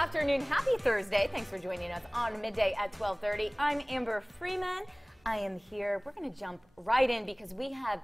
afternoon. Happy Thursday. Thanks for joining us on midday at 12:30. I'm Amber Freeman. I am here. We're going to jump right in because we have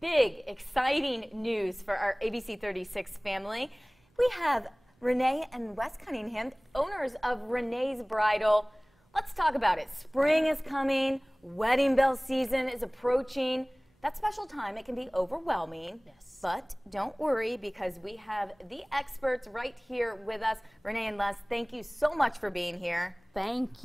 big, exciting news for our ABC 36 family. We have Renee and Wes Cunningham, owners of Renee's Bridal. Let's talk about it. Spring is coming, wedding bell season is approaching. That special time, it can be overwhelming. Yes. But don't worry because we have the experts right here with us. Renee and Les, thank you so much for being here. Thank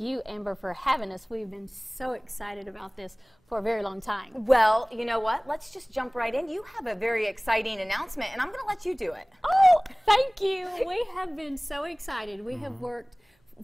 you, Amber, for having us. We've been so excited about this for a very long time. Well, you know what? Let's just jump right in. You have a very exciting announcement, and I'm going to let you do it. Oh, thank you. We have been so excited. We have mm-hmm. worked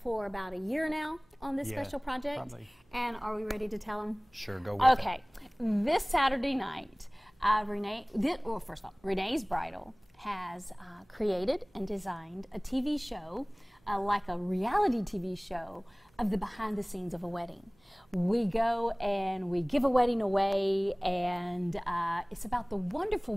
for about a year now on this Yeah, special project. probably. And are we ready to tell them? Sure, go with it. Okay, this Saturday night, uh, Renee, thi- well, first of all, Renee's Bridal has uh, created and designed a TV show, uh, like a reality TV show, of the behind the scenes of a wedding. We go and we give a wedding away, and uh, it's about the wonderful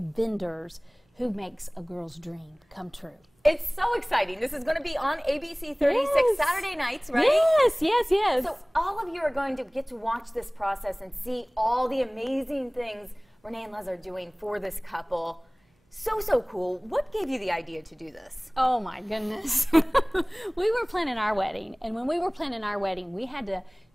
vendors who makes a girl's dream come true. It's so exciting. This is going to be on ABC 36 Yes. Saturday nights, right? Yes, yes, yes. So all of you are going to get to watch this process and see all the amazing things Renee and Les are doing for this couple. So, so cool. What gave you the idea to do this? Oh my goodness. we were planning our wedding, and when we were planning our wedding, we had to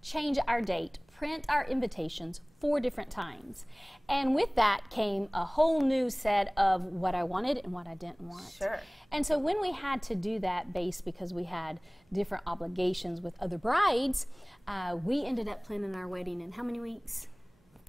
change our date, print our invitations four different times. And with that came a whole new set of what I wanted and what I didn't want. Sure. And so when we had to do that based because we had different obligations with other brides, uh, we ended up planning our wedding in how many weeks?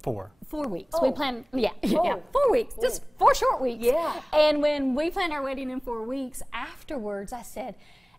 Four. Four weeks. Oh. We planned, yeah, yeah, Oh. four weeks, just four short weeks. Yeah. And when we planned our wedding in four weeks, afterwards I said,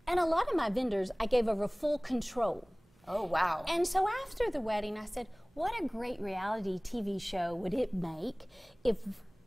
and a lot of my vendors, I gave over full control. Oh, wow. And so after the wedding, I said, what a great reality TV show would it make if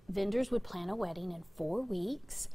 vendors would plan a wedding in four weeks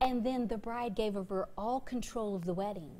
and then the bride gave over all control of the wedding?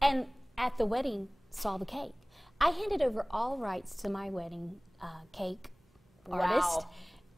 And at the wedding, saw the cake. I handed over all rights to my wedding uh, cake artist, Wow.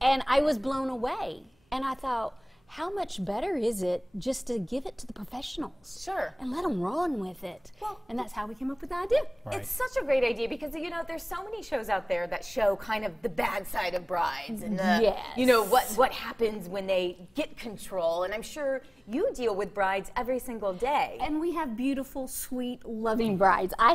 and I was blown away. And I thought, how much better is it just to give it to the professionals? Sure. And let them run with it. Well- and that's how we came up with the idea. Right. It's such a great idea because you know there's so many shows out there that show kind of the bad side of brides and the you know what what happens when they get control and I'm sure you deal with brides every single day. And we have beautiful, sweet, loving brides. I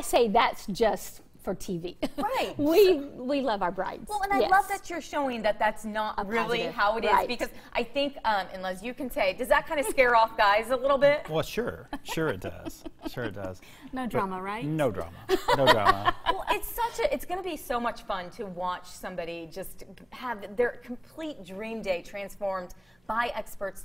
say that's just for TV. Right. we we love our brides. Well, and I Yes. love that you're showing that that's not A really positive, how it is right. because I think, um, unless you can say, does that kind of scare off guys a little bit? Well, sure. Sure it does. Sure it does. No drama, right? No drama. No drama. well, it's such a, it's going to be so much fun to watch somebody just have their complete dream day transformed by experts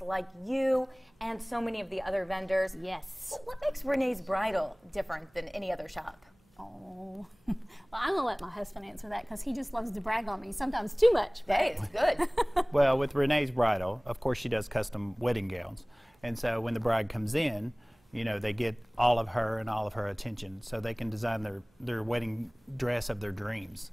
like you and so many of the other vendors. Yes. Well, What makes Renee's Bridal different than any other shop? Oh. Well, I'm gonna let my husband answer that because he just loves to brag on me, sometimes too much. but- Hey, it's good. well, with Renee's Bridal, of course, she does custom wedding gowns. And so when the bride comes in, you know, they get all of her and all of her attention so they can design their, their wedding dress of their dreams.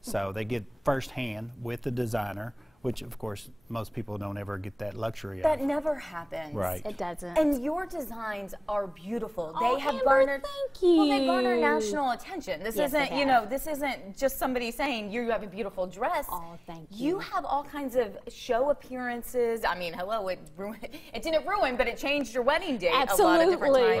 So they get firsthand with the designer, which, of course, most people don't ever get that luxury that of. never happens. Right. It doesn't. And your designs are beautiful. Oh, they have Amber, garnered thank you Well, they garner you. national attention. This Yes, isn't, you know, this isn't just somebody saying you have a beautiful dress. Oh, thank You you. have all kinds of show appearances. I mean, hello, it ruined, it didn't ruin, but it changed your wedding date a lot of different times.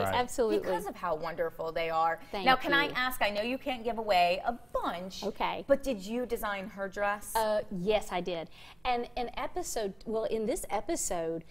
Right. absolutely. Because of how wonderful they are. Thank now, can I ask? I know you can't give away a bunch. Okay. But did you design her dress? Uh, yes, I did. And an episode, well, in this episode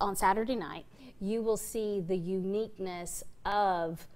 on Saturday night, you will see the uniqueness of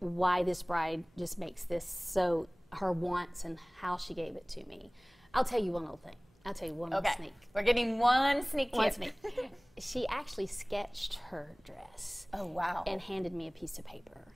why this bride just makes this so her wants and how she gave it to me. I'll tell you one little thing. I'll tell you one okay. little sneak. We're getting one sneak One tip. sneak. she actually sketched her dress Oh wow. and handed me a piece of paper,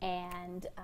and uh,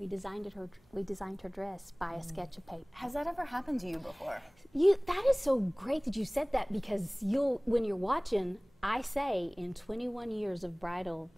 we designed it her. We designed her dress by a mm. sketch of paper. Has that ever happened to you before? You that is so great that you said that because you'll when you're watching, I say in 21 years of bridal,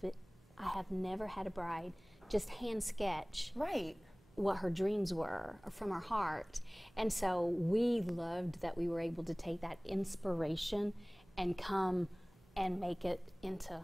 I have never had a bride just hand sketch Right. what her dreams were from her heart. And so we loved that we were able to take that inspiration and come and make it into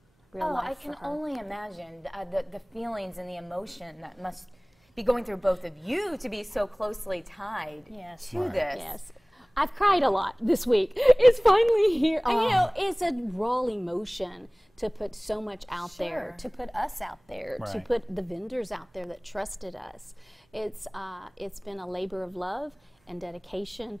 real oh, life I for can her. only imagine uh, the, the feelings and the emotion that must be going through both of you to be so closely tied Yes. to Right. this. Yes. I've cried a lot this week. It's finally here. And, you Oh. know, it's a raw emotion to put so much out there, Sure. to put us out there, right. to put the vendors out there that trusted us. It's uh, it's been a labor of love and dedication,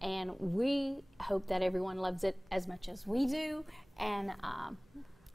and we hope that everyone loves it as much as we do. And um,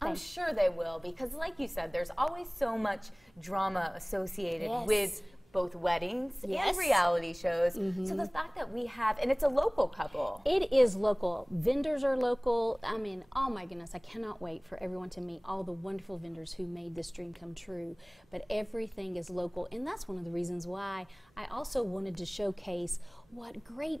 I'm sure they will because, like you said, there's always so much drama associated Yes. with both weddings Yes. and reality shows. So mm-hmm. the fact that we have, and it's a local couple. It is local. Vendors are local. I mean, oh my goodness, I cannot wait for everyone to meet all the wonderful vendors who made this dream come true. But everything is local, and that's one of the reasons why I also wanted to showcase what great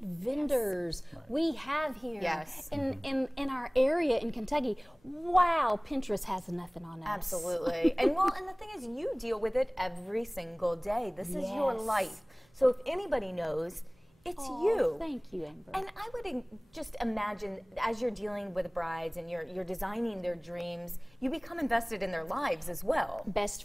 vendors we have here Yes. in, mm-hmm. in, in our area in Kentucky. Wow, Pinterest has nothing on us. Absolutely. and well, and the thing is, you deal with it every single day. This is your life. So if anybody knows, it's Oh, you. Thank you, Amber. And I would just imagine as you're dealing with brides and you're you're designing their dreams, you become invested in their lives as well. best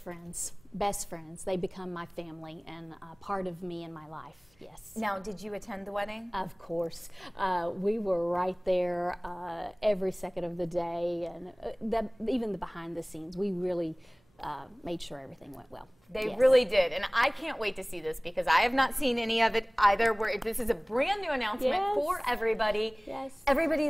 friends, best friends. They become my family and uh, part of me in my life. Yes. Now, did you attend the wedding? Of course. Uh, we were right there uh, every second of the day, and uh, the, even the behind the scenes. We really uh, made sure everything went well. They Yes. really did, and I can't wait to see this because I have not seen any of it either. Where this is a brand new announcement Yes. for everybody. Yes. Everybody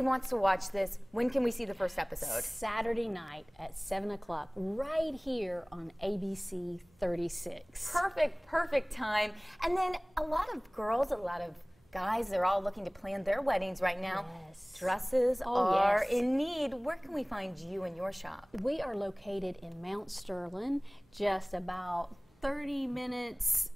wants to watch this. When can we see the first episode? Saturday night at 7 o'clock, right here on ABC 36. Perfect, perfect time. And then a lot of girls, a lot of guys, they're all looking to plan their weddings right now. Yes. Dresses Oh, are yes. in need. Where can we find you and your shop? We are located in Mount Sterling, just about 30 minutes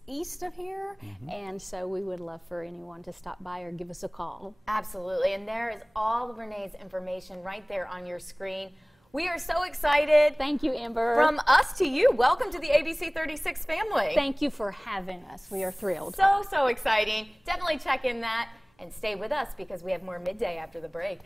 east of here, mm-hmm. and so we would love for anyone to stop by or give us a call. Absolutely. And there is all of Renee's information right there on your screen. We are so excited. Thank you, Amber. From us to you, welcome to the ABC 36 family. Thank you for having us. We are thrilled. So, so exciting. Definitely check in that and stay with us because we have more midday after the break.